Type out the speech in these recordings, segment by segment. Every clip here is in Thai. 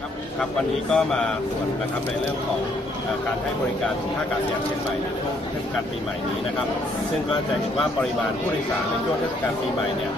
ครับครับวันนี้ก็มาตรวจนะครับในเรื่องของการให้บริการท่าอากาศยานเชียงใหม่ในช่วงเทศกาลปีใหม่นี้นะครับ ซึ่งก็จะเห็นว่าปริมาณผู้โดยสารในช่วงเทศกาลปีใหม่เนี่ย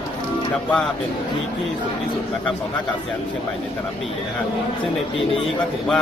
นับว่าเป็นพีคที่สูงที่สุดนะครับของท่าอากาศยานเชียงใหม่ในแต่ละปีนะฮะซึ่งในปีนี้ก็ถือว่า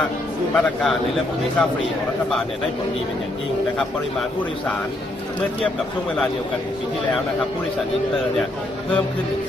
มาตรการในเรื่องของวีซ่าฟรีของรัฐบาลเนี่ยได้ผลดีเป็นอย่างยิ่งนะครับ ปริมาณผู้โดยสาร เมื่อเทียบกับช่วงเวลาเดียวกันของปีที่แล้วนะครับผู้โดยสารอินเตอร์เนี่ยเพิ่มขึ้นถึง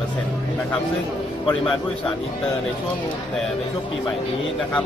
37%นะครับซึ่งปริมาณผู้โดยสารอินเตอร์ในช่วงในช่วงปีใหม่นี้นะครับ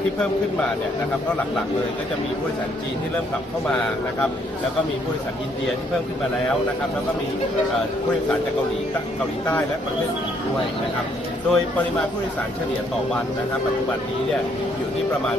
ที่เพิ่มขึ้นมาเนี่ยนะครับก็หลักๆเลยก็จะมีผู้โดยสารจีนที่เริ่มกลับเข้ามานะครับแล้วก็มีผู้โดยสารอินเดียที่เพิ่มขึ้นมาแล้วนะครับแล้วก็มีผู้โดยสารจากเกาหลีเกาหลีใต้และประเทศอื่นด้วยนะครับ โดยปริมาณผู้โดยสารเฉลี่ยต่อวันนะครับ ปัจจุบันนี้เนี่ยอยู่ที่ประมาณ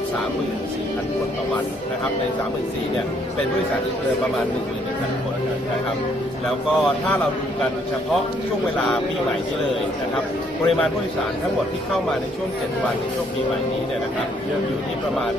34,000 คนต่อวันนะครับ ใน 34,000เนี่ยเป็นผู้โดยสารอินเตอร์ประมาณ 11,000 คนนะครับ แล้วก็ถ้าเราดูกันเฉพาะช่วงเวลาปีใหม่นี้เลยนะครับ ปริมาณผู้โดยสารทั้งหมดที่เข้ามาในช่วง 7 วันในช่วงปีใหม่นี้เนี่ยนะครับอยู่ที่ประมาณ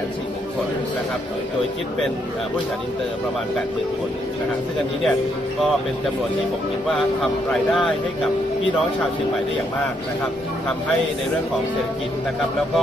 240,000คนนะครับโดยคิดเป็นผู้โดยสารอินเตอร์ประมาณ 80,000 คนนะครับซึ่งอันนี้เนี่ยก็เป็นจำนวนที่ผมคิดว่าทำรายได้ให้กับพี่น้องชาวเชียงใหม่ได้อย่างมากนะครับทำให้ในเรื่องของเศรษฐกิจนะครับ แล้วก็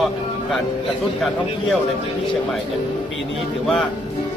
การกระตุ้นการท่องเที่ยวในพื้นที่เชียงใหม่เนี่ยปีนี้ถือว่า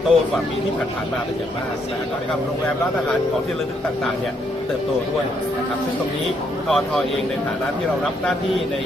โตกว่าปีที่ผ่านๆมาเป็นอย่างมากนะครับโรงแรมร้านอาหารของที่ระลึกต่างๆเนี่ยเติบโตด้วยนะครับซึ่งตรงนี้ทอทอเองในฐานะที่เรารับหน้าที่ใน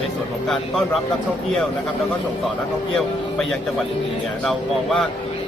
ในส่วนของการต้อนรับนักท่องเที่ยวนะครับแล้วก็ส่งต่อนักท่องเที่ยวไปยังจังหวัดอื่นๆเนี่ยเรามองว่า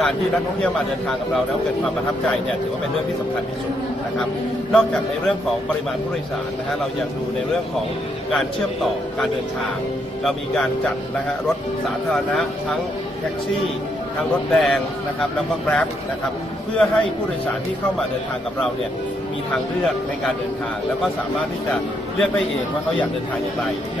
การที่นักท่องเที่ยวมาเดินทางกับเราแล้วเกิดความประทับใจเนี่ยถือว่าเป็นเรื่องที่สำคัญที่สุดนะครับ นอกจากในเรื่องของปริมาณผู้โดยสารนะฮะเรายังดูในเรื่องของการเชื่อมต่อการเดินทาง เรามีการจัดนะฮะรถสาธารณะทั้งแท็กซี่ทั้งรถแดงนะครับแล้วก็แกร็บนะครับเพื่อให้ผู้โดยสารที่เข้ามาเดินทางกับเราเนี่ยมีทางเลือกในการเดินทาง แล้วก็สามารถที่จะเลือกได้เองว่าเขาอยากเดินทางอย่างไรน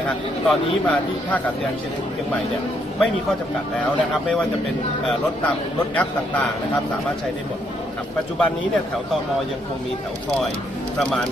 ะฮะตอนนี้มาที่ท่าอากาศยานเชียงใหม่เนี่ย ไม่มีข้อจำกัดแล้วนะครับ ไม่ว่าจะเป็นรถตามรถแอปต่างๆนะครับ สามารถใช้ได้หมดครับปัจจุบันนี้เนี่ยแถวตอมยังคงมีแถวคอยประมาณ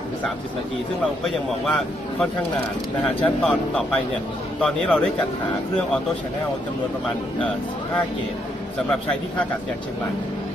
20-30 นาที ซึ่งเราก็ยังมองว่าค่อนข้างนานนะฮะฉะนั้นตอนต่อไปเนี่ยตอนนี้เราได้จัดหาเครื่องออโต้ชาแนลจำนวนประมาณ 15 เกตสำหรับใช้ที่ท่าอากาศยานเชียงใหม่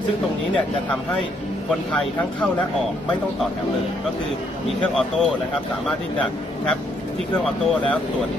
ซึ่งตรงนี้เนี่ยจะทำให้คนไทยทั้งเข้าและออกไม่ต้องต่อแถวเลย ก็คือมีเครื่องออโต้นะครับ สามารถที่จะแท็บที่เครื่องออโต้แล้วตรวจ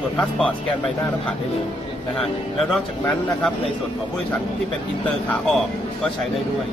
ตรวจพาสปอร์ตสแกนใบหน้าแล้วผ่านได้เลยนะฮะแล้วนอกจากนั้นนะครับในส่วนของผู้โดยสารที่เป็นอินเตอร์ขาออกก็ใช้ได้ด้วย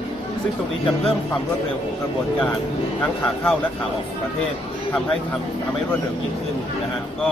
ซึ่งตรงนี้จะเพิ่มความรวดเร็วของกระบวนการ ทั้งขาเข้าและขาออกของประเทศทำให้ทำทำให้รวดเร็วยิ่งขึ้นนะฮะก็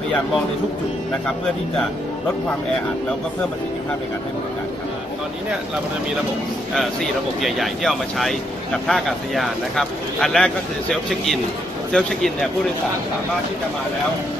พยายามมองในทุกจุดนะครับเพื่อที่จะลดความแออัดแล้วก็เพิ่มประสิทธิภาพในการให้บริการครับตอนนี้เนี่ยเราจะมีระบบเอ่อสี่ระบบใหญ่ ๆ ที่เอามาใช้กับท่าอากาศยานนะครับ อันแรกก็คือเซลฟ์เช็คอินเซลฟ์เช็คอินเนี่ยผู้โดยสารสามารถที่จะมาแล้วเอ่อ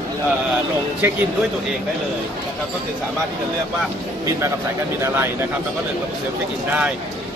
ลงเช็คอินด้วยตัวเองได้เลยนะครับก็คือสามารถที่จะเลือกว่าบินมากับสายการบินอะไรนะครับแล้วก็เดินระบบเซลฟ์เช็คอินได้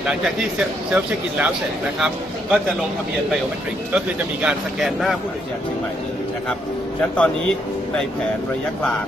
หลังจากที่เซลฟ์เช็คอินแล้วเสร็จนะครับ ก็จะลงทะเบียนไบโอเมตริก ก็คือจะมีการสแกนหน้าผู้โดยสารเชียงใหม่เลยนะครับฉะนั้นตอนนี้ในแผนระยะกลาง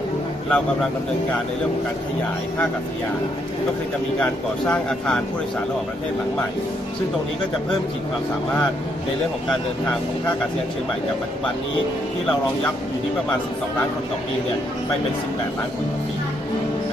เรากำลังดำเนินการในเรื่องของการขยายท่าอากาศยาน ก็คือจะมีการก่อสร้างอาคารผู้โดยสารระหว่างประเทศหลังใหม่ ซึ่งตรงนี้ก็จะเพิ่มขีดความสามารถในเรื่องของการเดินทางของท่าอากาศยานเชียงใหม่จากปัจจุบันนี้ ที่เรารองรับอยู่ที่ประมาณ 12 ล้านคนต่อปีเนี่ยไปเป็น 18 ล้านคนต่อปี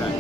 นะ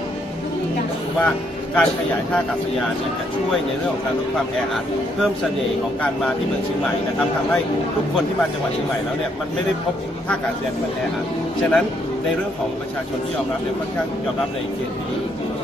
ว่า การขยายท่าอากาศยานเนี่ยจะช่วยในเรื่องของการลดความแออัดเพิ่มเสน่ห์ของการมาที่เมืองเชียงใหม่นะครับทำให้ทุกคนที่มาจังหวัดเชียงใหม่แล้วเนี่ยมันไม่ได้พบท่าอากาศยานที่มันแออัดฉะนั้นในเรื่องของประชาชนที่ยอมรับเนี่ยค่อนข้างยอมรับในเกณฑ์ที่ดี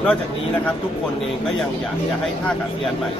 นอกจากนี้นะครับทุกคนเองก็ยังอยากจะให้ท่าอากาศยานใหม่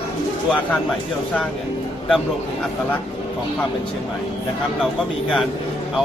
ตัวอาคารใหม่ที่เราสร้างเนี่ยดำรงถึงอัตลักษณ์ของความเป็นเชียงใหม่นะครับ เราก็มีการเอา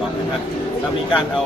ขอบคุณครับเรามีการเอา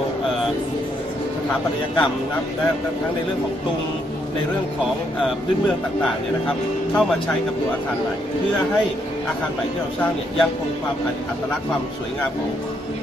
ถาปัตยกรรมนะครับและทั้งในเรื่องของตุงในเรื่องของพื้นเมืองต่างๆเนี่ยนะครับ เข้ามาใช้กับตัวอาคารใหม่ เพื่อให้อาคารใหม่ที่เราสร้างเนี่ยยังคงความอัตลักษณ์ความสวยงามของ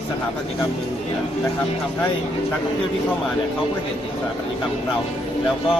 สถาปัตยกรรมเมืองเหนือนะครับทำให้นักท่องเที่ยวที่เข้ามาเนี่ยเขาก็เห็นสถาปัตยกรรมของเรา แล้วก็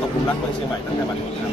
ตกหลุมรักเมืองเชียงใหม่ตั้งแต่บัดนี้ครับ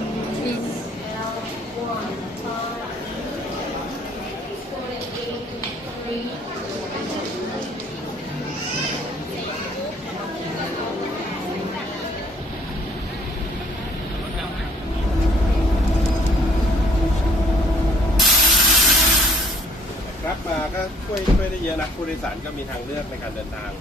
รับมาก็ ช่วยช่วยได้เยอะนะผู้โดยสารก็มีทางเลือกในการเดินทาง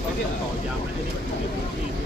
เขาเรียกต่อยาวไม่ได้เป็นที่